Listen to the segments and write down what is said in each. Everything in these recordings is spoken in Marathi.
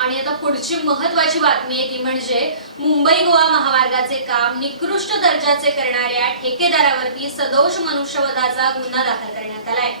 आणि आता पुढची महत्वाची बातमी आहे ती म्हणजे मुंबई गोवा महामार्गाचे काम निकृष्ट दर्जाचे करणाऱ्या ठेकेदारावरती सदोष मनुष्यवधाचा गुन्हा दाखल करण्यात आलाय.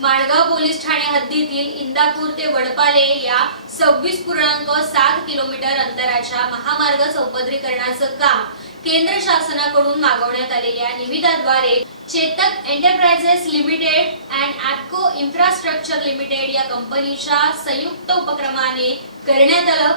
माणगाव पोलीस ठाणे हद्दीतील इंदापूर ते वडपाले या सव्वीस पूर्णांक सात किलोमीटर अंतराच्या महामार्ग चौपदरीकरणाचं काम केंद्र शासनाकडून मागवण्यात आलेल्या निविदाद्वारे Chetak enterprises limited and Apco infrastructure limited या कंपनीच्या संयुक्त उपक्रमाने करण्यात आलं.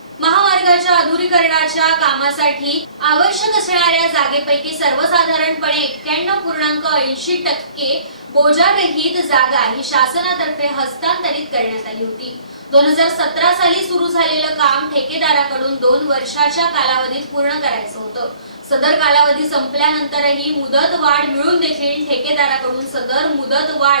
महामार्गाच्या आधुनिकरणाच्या कामासाठी आवश्यक असणाऱ्या जागेपैकी सर्वसाधारणपणे एक्क्याण्णव पूर्णांक ऐंशी टक्के बोजारहित जागा ही शासनातर्फे हस्तांतरित करण्यात आली होती. दोन हजार सतरा साली सुरू झालेलं काम ठेकेदाराकडून दोन वर्षाच्या कालावधीत पूर्ण करायचं होतं. सदर कालावधी संपल्यानंतरही मुदत वाढ मिळून देखील ठेकेदाराकडून सदर मुदत वाढ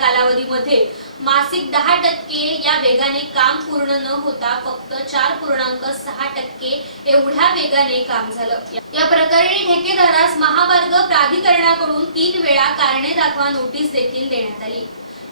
कालावधीमध्ये मासिक दहा टक्के या वेगाने काम पूर्ण न होता फक्त चार पूर्णांक सहा टक्के एवढ्या वेगाने काम झालं. या प्रकरणी ठेकेदारास महामार्ग प्राधिकरणाकडून तीन वेळा कारणे दाखवा नोटीस देखील देण्यात आली.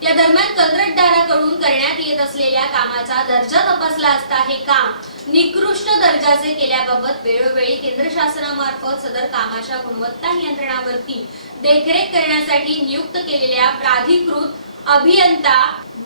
या दरम्यान कंत्राटदाराकडून करण्यात येत असलेल्या कामाचा दर्जा तपासला असता हे काम निकृष्ट दर्जाचे केल्याबाबत वेळोवेळी केंद्र शासनामार्फत सदर कामाच्या गुणवत्ता नियंत्रणावरती देखरेख करण्यासाठी नियुक्त केलेल्या प्राधिकृत अभियंता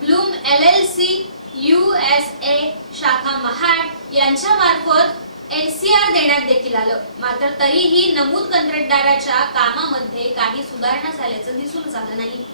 Bloom L L C U S A शाखा महाड यांच्या मार्फत एनसीआर देण्यात देखील आलं. मात्र तरीही नमूद कंत्राटदाराच्या कामामध्ये काही सुधारणा झाल्याचं दिसून आलं नाही.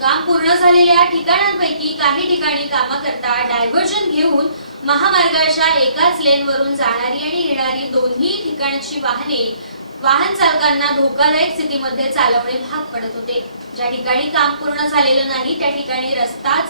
काम पूर्ण झालेल्या ठिकाणांपैकी काही ठिकाणी कामाकरता डायव्हर्जन घेऊन महामार्गाच्या एकाच लेनवरून जाणारी आणि येणारी दोन्ही ठिकाणची वाहने वाहन चालकांना धोकादायक स्थितीमध्ये चालवणे भाग पडत होते. ज्या ठिकाणी काम पूर्ण झालेलं नाही त्या ठिकाणी रस्ताच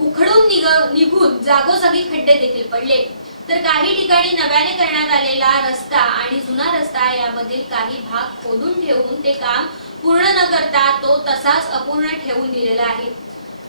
उखडून निघ- निघून जागोजागी खड्डे देखील पडले. तर काही ठिकाणी नव्याने करण्यात आलेला रस्ता आणि जुना रस्ता यामधील काही भाग खोदून ठेवून ते काम पूर्ण न करता तो तसाच अपूर्ण ठेवून दिलेला आहे.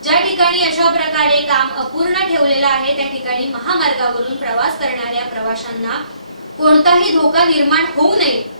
ज्या ठिकाणी अशा प्रकारे काम अपूर्ण ठेवलेलं आहे त्या ठिकाणी महामार्गावरून प्रवास करणाऱ्या प्रवाशांना कोणताही धोका निर्माण होऊ नये.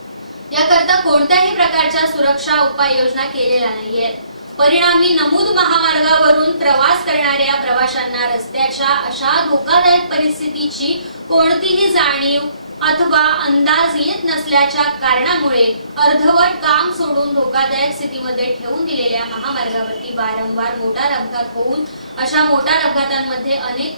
याकरता कोणत्याही प्रकारच्या सुरक्षा उपाययोजना केलेल्या नाहीयेत. परिणामी नमूद महामार्गावरून प्रवास करणाऱ्या प्रवाशांना रस्त्याच्या अशा धोकादायक परिस्थितीची कोणतीही जाणीव अथवा अंदाज येत नसल्याच्या कारणामुळे अर्धवट काम सोडून धोकादायक स्थितीमध्ये ठेवून दिलेल्या महामार्गावरती वारंवार मोटार अपघात होऊन अशा मोटार अपघातांमध्ये अनेक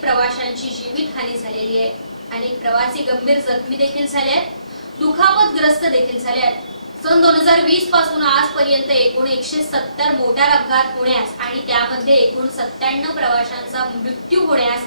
प्रवाशांची जीवितहानी झालेली आहे. अनेक प्रवासी गंभीर जखमी देखील झाले आहेत. दुखापतग्रस्त देखील झाले आहेत. सन दोन हजार वीसपासून आजपर्यंत एकूण एकशे सत्तर मोटार अपघात होण्यास आणि त्यामध्ये एकूण सत्त्याण्णव प्रवाशांचा मृत्यू होण्यास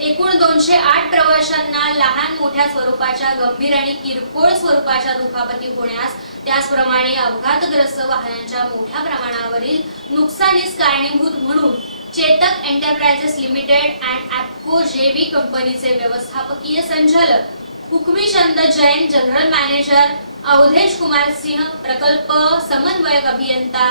एकूण दोनशे आठ प्रवाशांना लहान मोठ्या स्वरूपाच्या गंभीर आणि किरकोळ स्वरूपाच्या दुखापती होण्यास त्याचप्रमाणे अपघातग्रस्त वाहनांच्या मोठ्या प्रमाणावरील नुकसानीस कारणीभूत म्हणून Chetak enterprises limited and Apco JV कंपनीचे व्यवस्थापकीय संचालक हुकमीचंद जैन जनरल मॅनेजर अवधेश कुमार सिंह प्रकल्प समन्वयक अभियंता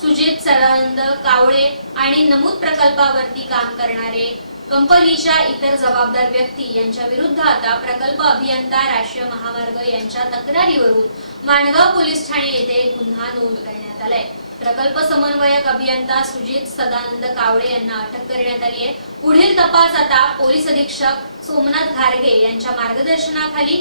सुजित सरानंद कावळे आणि नमूद प्रकल्पावरती काम करणारे कंपनीच्या इतर जबाबदार व्यक्ती यांच्या विरुद्ध आता प्रकल्प अभियंता राष्ट्रीय महामार्ग यांच्या तक्रारीवरून माणगाव पोलीस ठाणे येथे गुन्हा नोंद करण्यात आलाय. प्रकल्प समन्वयक अभियंता सुजित सदानंद कावळे यांना अटक करण्यात आली आहे. पुढील तपास आता पोलीस अधीक्षक सोमनाथ घारगे यांच्या मार्गदर्शनाखाली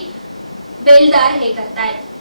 बेलदार हे करतायत.